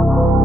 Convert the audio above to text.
you.